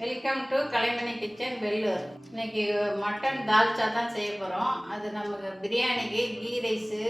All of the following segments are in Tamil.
Welcome to Kalaimani kitchen Vellur இன்னைக்கு uh, மட்டன் தால்ச்சா தான் செய்ய போகிறோம் அது நமக்கு பிரியாணிக்கு கீ ரைஸு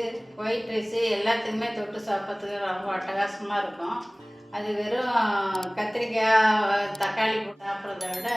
ஒயிட் ரைஸு எல்லாத்துக்குமே தொட்டு சாப்பிட்றதுக்கு ரொம்ப அட்டகாசமாக இருக்கும். அது வெறும் uh, கத்திரிக்காய் uh, தக்காளி சாப்பிட்றத விட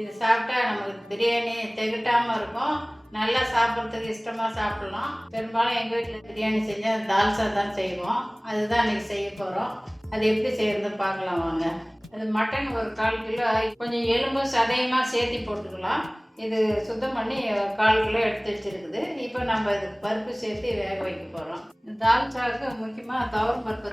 இது சாப்பிட்டா நமக்கு பிரியாணி தெகட்டாமல் இருக்கும். நல்லா சாப்பிட்றதுக்கு இஷ்டமாக சாப்பிட்லாம். பெரும்பாலும் எங்கள் வீட்டில் பிரியாணி செஞ்சால் தால்சா தான் செய்வோம். அதுதான் இன்றைக்கி செய்ய போகிறோம் அது எப்படி செய்யறது பார்க்கலாம் வாங்க. அது மட்டன் ஒரு கால் கிலோ கொஞ்சம் எலும்பும் சதையுமா சேர்த்தி போட்டுக்கலாம். இது சுத்தம் பண்ணி கால் கிலோ எடுத்து வச்சிருக்குது. இப்போ நம்ம இதுக்கு பருப்பு சேர்த்து வேக வைக்க போகிறோம் தால்ச்சாவுக்கு முக்கியமாக தவறு பருப்பு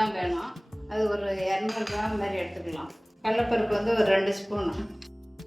தான் வேணும். அது ஒரு இரநூறு கிராம் மாதிரி எடுத்துக்கலாம். கடலப்பருப்பு வந்து ஒரு ரெண்டு ஸ்பூனு.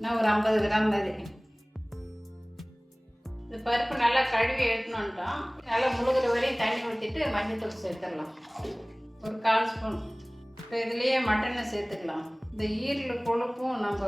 நான் ஒரு ஐம்பது கிராம் மாதிரி. இந்த பருப்பு நல்லா கழுவி எடுத்துனோன்ட்டோம் நல்லா முழுகிற வரையும் தண்ணி ஊற்றிட்டு மஞ்சள் தூள் சேர்த்துடலாம். ஒரு கால் ஸ்பூன். இப்போ இதுலேயே மட்டனை சேர்த்துக்கலாம். இந்த ஈரல் கொழுப்பும் நம்ம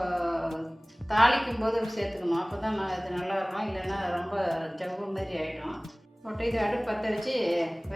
தாளிக்கும் போது சேர்த்துக்கணும். அப்போ தான் நான் இது நல்லா இருக்கும். இல்லைன்னா ரொம்ப ஜவ்வு மாதிரி ஆகிடும் போட்டு இது அடுப்பு பற்ற வச்சு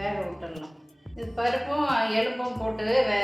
வேக விட்டுடலாம். இது பருப்பும் எலும்பும் போட்டு வே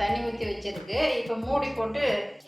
தண்ணி ஊற்றி வச்சிருக்கு. இப்போ மூடி போட்டு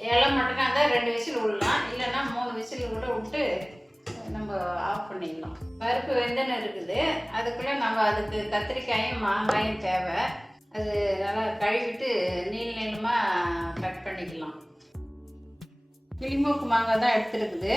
இலை மட்டனாக இருந்தால் ரெண்டு விசில் விடலாம். இல்லைன்னா மூணு விசில் கூட விட்டு நம்ம ஆஃப் பண்ணிடலாம் பருப்பு வெந்தன இருக்குது. அதுக்குள்ளே நம்ம அதுக்கு கத்திரிக்காயும் மாங்காயும் தேவை. அது நல்லா கழுவிட்டு நீள நீளமாக கட் பண்ணிக்கலாம். கிளிமூக்கு மாங்காய் தான் எடுத்துருக்குது.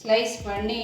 ஸ்லைஸ் பண்ணி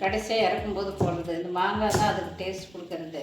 கடைசியாக இறக்கும்போது போடுறது. இந்த மாங்காய் தான் அதுக்கு டேஸ்ட் கொடுக்கறது.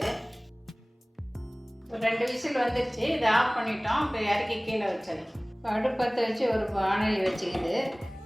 ஒரு ரெண்டு விசில் வந்துருச்சு. இதை ஆஃப் பண்ணிட்டோம். இப்போ இறக்கி கீழே வச்சிடலாம். இப்போ அடுப்பத்தை வச்சு ஒரு வானொலி வச்சுக்கிது.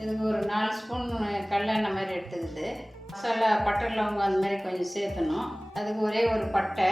இதுக்கு ஒரு நாலு ஸ்பூன் கல்லெண்ணெய் மாதிரி எடுத்துக்குது. மசாலா பட்டை லவங்கம் அந்த மாதிரி கொஞ்சம் சேர்த்தணும். அதுக்கு ஒரே ஒரு பட்டை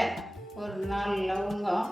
ஒரு நாலு லவங்கம்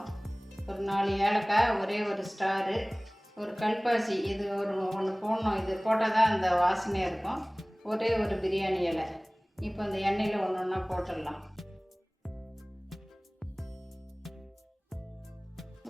ஒரு நாலு ஏலக்காய் ஒரே ஒரு ஸ்டாரு ஒரு கல்பாசி இது ஒரு ஒன்று போடணும். இது போட்டால் தான் அந்த வாசனையாக இருக்கும். ஒரே ஒரு பிரியாணி இலை. இப்போ அந்த எண்ணெயில் ஒன்று ஒன்றா போட்டுடலாம்.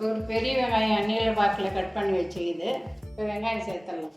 ஒரு பெரிய வெங்காயம் நீல வாக்கில் கட் பண்ணி வச்சுக்கிது. இப்போ வெங்காயம் சேர்த்துடலாம்.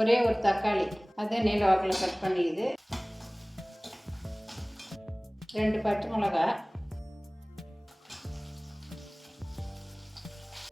ஒரே ஒரு தக்காளி அதே நீல வாக்கில் கட் பண்ணிக்குது. ரெண்டு பச்சை மிளகாய்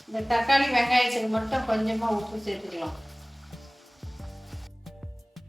இந்த தக்காளி வெங்காயத்துக்கு மட்டும் கொஞ்சமாக உப்பு சேர்த்துக்கலாம்.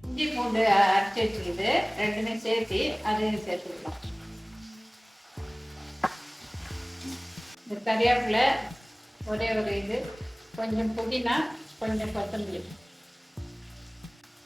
இஞ்சி பூண்டு அரைச்சி வச்சுக்கிது ரெண்டுமே சேர்த்து அதையும் சேர்த்துக்கலாம். இந்த கறியாப்பில் ஒரே ஒரு இது. கொஞ்சம் புதினா கொஞ்சம் கொத்தமல்லி.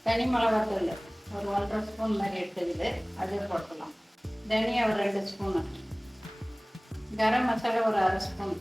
தனி மிளகாத்தூள். ஒரு ஒன்றரை ஸ்பூன் மாதிரி எடுத்துக்குது அதையும் போட்டுக்கலாம். தனியா ஒரு ரெண்டு ஸ்பூனு. கரம் மசாலா ஒரு அரை ஸ்பூன்.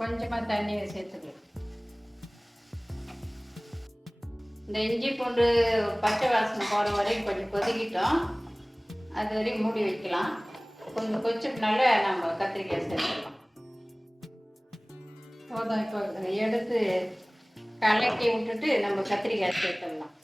கொஞ்சமாக தண்ணியை சேர்த்துக்கலாம் இந்த இஞ்சி பூண்டு பச்சை வாசனை போகிற வரையும் கொஞ்சம் கொதிக்கிட்டோம். அது வரையும் மூடி வைக்கலாம். கொஞ்சம் கொச்சினால நம்ம கத்திரிக்காய் சேர்த்துக்கலாம். போதும் இப்போ எடுத்து கலக்கி விட்டுட்டு நம்ம கத்திரிக்காய் சேர்த்துடலாம்.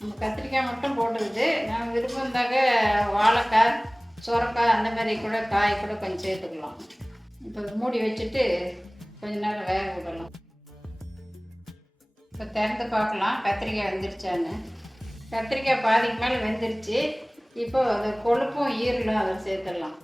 நம்ம கத்திரிக்காய் மட்டும் போட்டுக்கிட்டு நம்ம விருப்பம் தாக்க வாழைக்காய் சுரக்காய் அந்த மாதிரி கூட காய் கூட கொஞ்சம் சேர்த்துக்கலாம். இப்போ மூடி வச்சுட்டு கொஞ்ச நேரம் வேக விடலாம் இப்போ திறந்து பார்க்கலாம். கத்திரிக்காய் வெந்துருச்சான்னு. கத்திரிக்காய் பாதிக்கு மேலே வெந்துருச்சு. இப்போ அந்த கொழுப்பும் ஈரலும் அதை சேர்த்துடலாம்.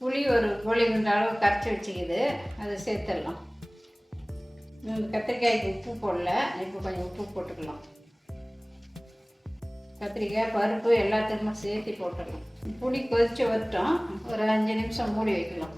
புளி ஒரு புளி குண்ட அளவு கரைச்சி வச்சுக்குது. அதை சேர்த்துடலாம். கத்திரிக்காய்க்கு உப்பு போடல. இப்போ கொஞ்சம் உப்பு போட்டுக்கலாம். கத்திரிக்காய் பருப்பு எல்லாத்துக்குமே சேர்த்து போட்டுடலாம். புளி கொதிச்சு வரட்டும். ஒரு அஞ்சு நிமிஷம் மூடி வைக்கலாம்.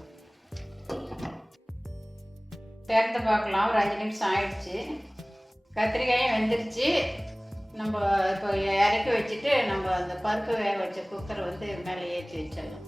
திறந்து பார்க்கலாம். ஒரு அஞ்சு நிமிஷம் ஆயிடுச்சு. கத்திரிக்காயும் வெந்துருச்சு. நம்ம இப்போ இறக்கி வச்சுட்டு நம்ம அந்த பருப்பு வேக வச்ச குக்கரை வந்து மேலே ஏற்றி வச்சிடலாம்.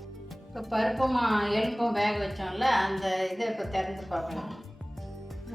இப்போ பருப்பும் எலும்பும் வேக வச்சோம்ல அந்த இதை இப்போ திறந்து பார்க்கலாம்.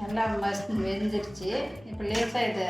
நல்லா மஸ் வெந்துருச்சு. இப்போ லேசாக இதை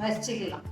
மசிச்சிக்கலாம்.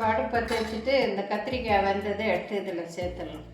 இப்போ பற்ற வச்சுட்டு இந்த கத்திரிக்காய் வந்ததை எடுத்து இதில் சேர்த்துடலாம்.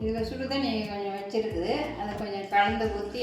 இதில் சுடுதண்ணி கொஞ்சம் வச்சுருக்குது. அதை கொஞ்சம் கலந்து ஊற்றி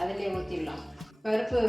அதிலே ஊற்றிடலாம். பருப்பு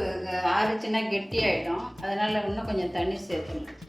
ஆறுச்சுன்னா கெட்டியாயிடும் அதனால் இன்னும் கொஞ்சம் தண்ணி சேர்த்துடணும்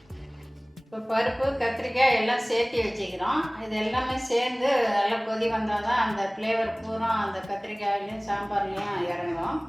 இப்போ பருப்பு கத்திரிக்காய் எல்லாம் சேர்த்து வச்சுக்கிறோம். இது எல்லாமே சேர்ந்து நல்லா கொதி வந்தால் தான் அந்த ஃப்ளேவர் பூரா அந்த கத்திரிக்காயிலையும் சாம்பார்லேயும் இறங்கும்.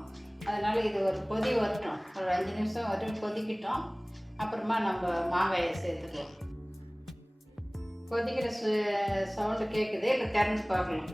அதனால் இது ஒரு கொதி வரட்டும். ஒரு அஞ்சு நிமிஷம் வரையும் கொதிக்கிட்டோம். அப்புறமா நம்ம மாங்காயை சேர்த்துக்குவோம் கொதிக்கிற சு சவுண்டு கேட்குது இல்லை திறந்து பார்க்கலாம்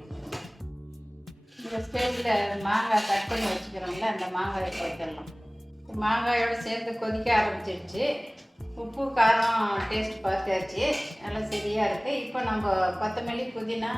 இந்த ஸ்டேஜில் மாங்காய் கட் பண்ணி வச்சுக்கிறோம்ல அந்த மாங்காயை சேர்த்துடலாம் மாங்காயோடு சேர்த்து கொதிக்க ஆரம்பிச்சிருச்சு. உப்பு காரம் டேஸ்ட் பார்த்தாச்சு. நல்லா சரியாக இருக்குது இப்போ நம்ம கொத்தமல்லி புதினா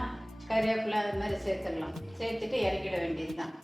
கறிவேப்பிலை அது மாதிரி சேர்த்துடலாம். சேர்த்துட்டு இறக்கிட வேண்டியது தான்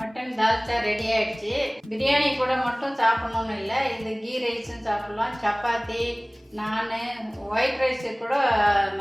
மட்டன் தால்ச்சா ரெடி ஆயிடுச்சு. பிரியாணி கூட மட்டும் சாப்பிடணும்னு இல்லை. இது கீ ரைஸும் சாப்பிடலாம். சப்பாத்தி நான் ஒயிட் ரைஸு கூட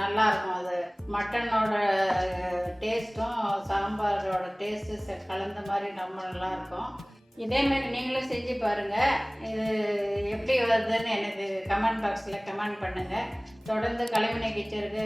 நல்லா இருக்கும் அது. மட்டனோட டேஸ்ட்டும் சாம்பாரோட டேஸ்ட்டு கலந்த மாதிரி ரொம்ப நல்லா இருக்கும். நீங்களும் செஞ்சு பாருங்கள் இது எப்படி வருதுன்னு எனக்கு கமெண்ட் பாக்ஸில் கமெண்ட் பண்ணுங்கள் தொடர்ந்து களிமணி கிச்சனுக்கு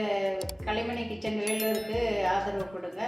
களிமணி கிச்சன் வேலூருக்கு ஆதரவு கொடுங்க.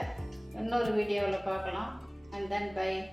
இன்னொரு வீடியோவில் பார்க்கலாம். and then by